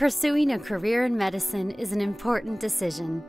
Pursuing a career in medicine is an important decision.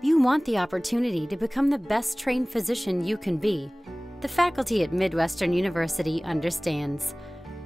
You want the opportunity to become the best trained physician you can be. The faculty at Midwestern University understands.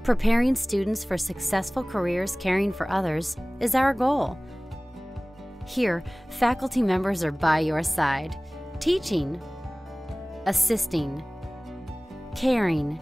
Preparing students for successful careers caring for others is our goal. Here, faculty members are by your side, teaching, assisting, caring,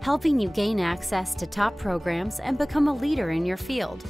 helping you gain access to top programs and become a leader in your field.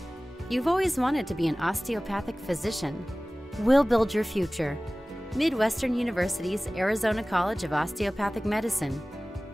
You've always wanted to be an osteopathic physician. We'll build your future. Midwestern University's Arizona College of Osteopathic Medicine,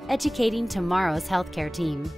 educating tomorrow's healthcare team.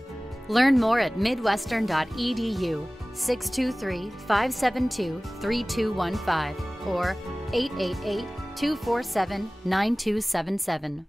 Learn more at midwestern.edu 623 572 3215 or 888 247 9277.